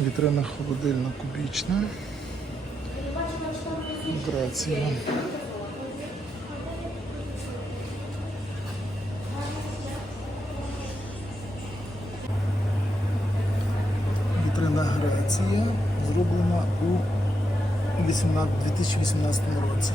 Вітрина холодильна кубічна. Грація. Вітрина Греція зроблена у 2018 році.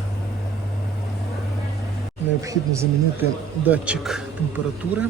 Необхідно замінити датчик температури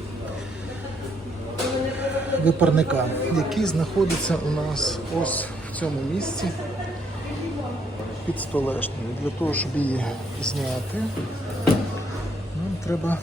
випарника, який знаходиться у нас ось в цьому місці під столешнею. Для того, щоб її зняти, нам треба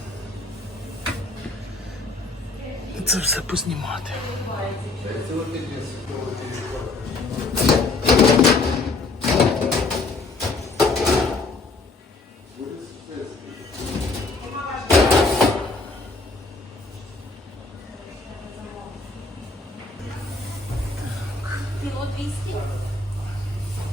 це все познімати.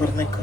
Решітку.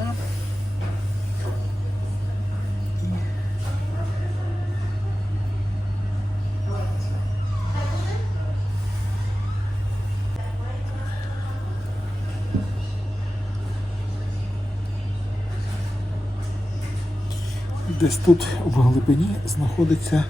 Десь тут в глибині знаходиться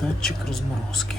датчик розморозки.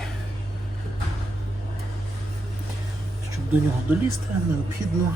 Щоб до нього долізти, необхідно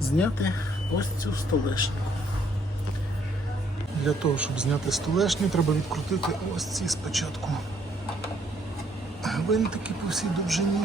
зняти ось цю столешню. Для того, щоб зняти столешню, треба відкрутити ось ці спочатку гвинтики по всій довжині.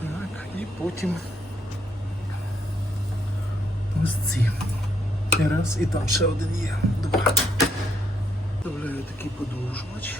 Так, і потім ось ці. І раз, і там ще один є. Два. Вставляю такий подовжувач.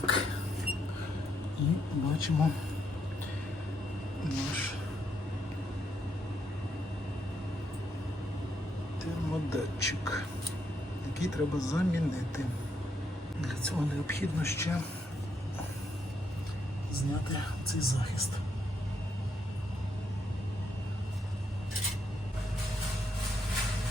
Так. І бачимо наш термодатчик, який треба замінити. Для цього необхідно ще зняти цей захист.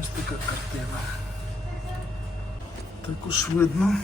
Ось така картина. Також видно,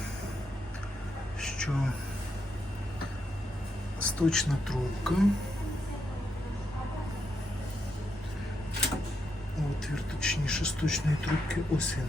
що сточна трубка. Отвір, точніше, сточної трубки ось він.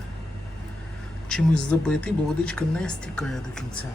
Чимось забитий, бо водичка не стікає до кінця.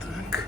Так.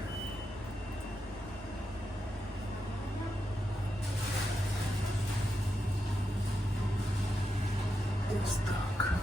Ось так.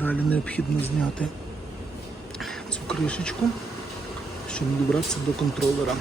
Далі необхідно зняти цю кришечку, щоб добратися до контролера.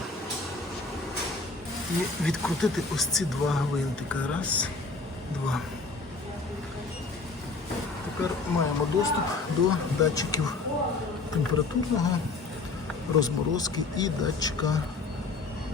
І відкрутити ось ці два гвинтика. Раз, два. Тепер маємо доступ до датчиків температурного, розморозки і датчика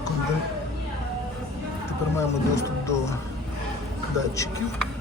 конден... Тепер маємо доступ до датчиків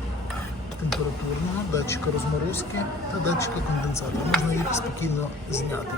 температурного, датчика розморозки та датчика конденсатора. Можна їх спокійно зняти.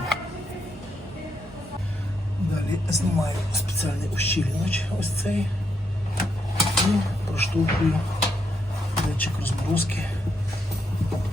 Далі знімаю спеціальний ущільнювач, ось цей, і проштовхую датчик розморозки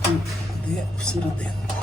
туди всерединку.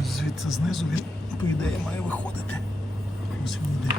Ось Звідси знизу він, по ідеї, має виходити. Ось він йде.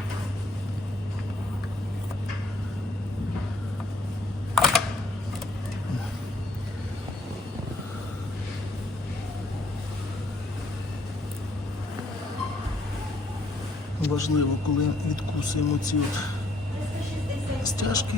Важливо, коли відкусуємо ці от стяжки,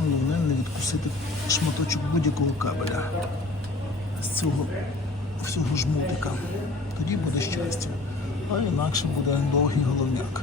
головне не відкусити шматочок будь-якого кабеля з цього всього жмутика. Тоді буде щастя, а інакше буде довгий головняк.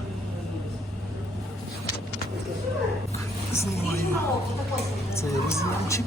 Знімаю цей роз'ємчик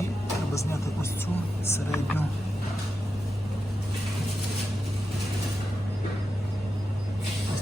і треба зняти ось цю середню.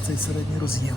Цей середній роз'єм.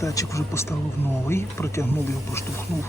Датчик вже поставив новий, протягнув його, проштовхнув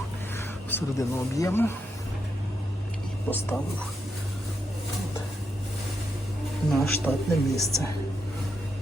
всередину об'єму і поставив тут на штатне місце.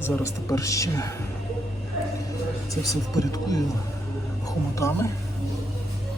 Зараз тепер ще це все впорядкую хомотами,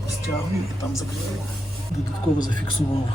стягую і там закріплю. Додатково зафіксував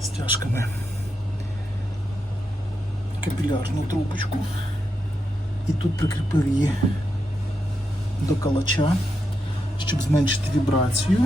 стяжками капілярну трубочку і тут прикріпив її до калача, щоб зменшити вібрацію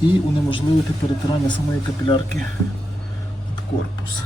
і унеможливити перетирання самої капілярки в корпус.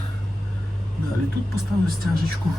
Далі тут поставлю стяжечку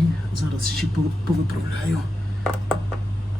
і зараз ще повиправляю.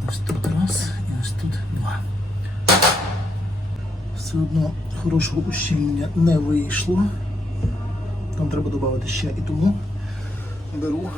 Ось тут раз і ось тут два. Все одно хорошого ущільнення не вийшло. Там треба додати ще і тому беру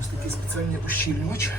ось такий спеціальний ущільнювач,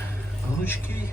гнучкий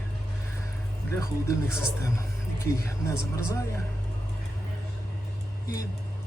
для холодильних систем, який не замерзає і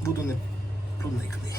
водонепроникний.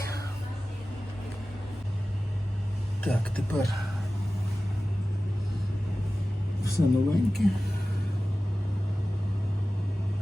Так, тепер все новеньке,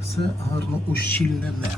все гарно ущільнене.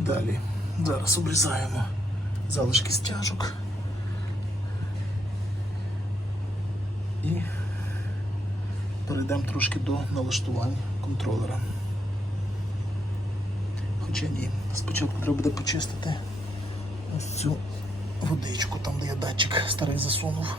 Далі зараз обрізаємо залишки стяжок. І перейдемо трошки до налаштувань контролера. Хоча ні, спочатку треба буде почистити ось цю водичку, там де я датчик старий засунув.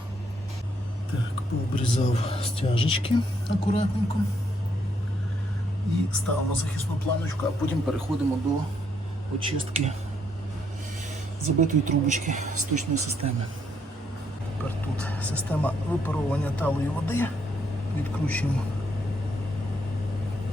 Так, пообрізав стяжечки акуратненько. І ставимо захисну планочку, а потім переходимо до очистки забитої трубочки сточної системи. Тепер тут система випаровування талої води. Відкручуємо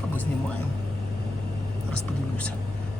або знімаємо. Зараз подивлюся.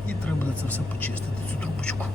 І треба буде це все почистити, цю трубочку.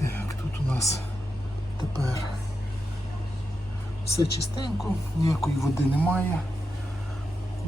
Так, тут у нас тепер все чистенько, ніякої води немає,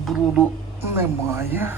бруду немає.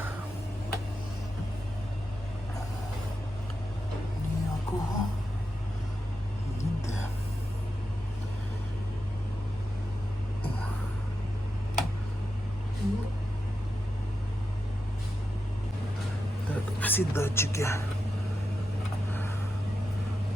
Всі датчики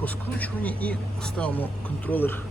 поскручувані і ставимо контролер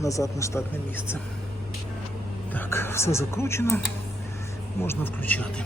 назад на штатне місце. Так, все закручено, можна включати.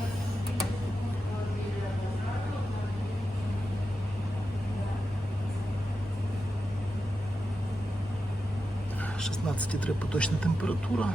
– 16,3 поточна температура.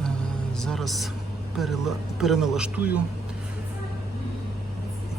Е, Зараз переналаштую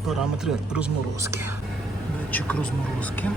параметри розморозки. Датчик розморозки.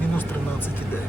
Мінус 13,9.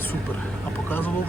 Супер. А показував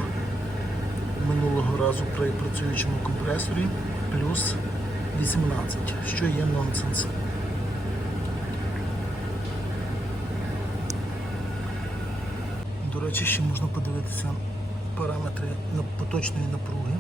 минулого разу при працюючому компресорі плюс 18, що є нонсенс. До речі, ще можна подивитися параметри поточної напруги.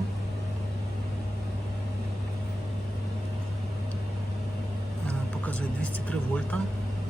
Е, Показує 203 вольта.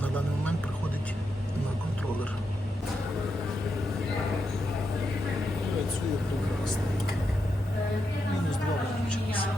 На даний момент приходить на контролер. Працює прекрасно. Мінус 2 виключилося.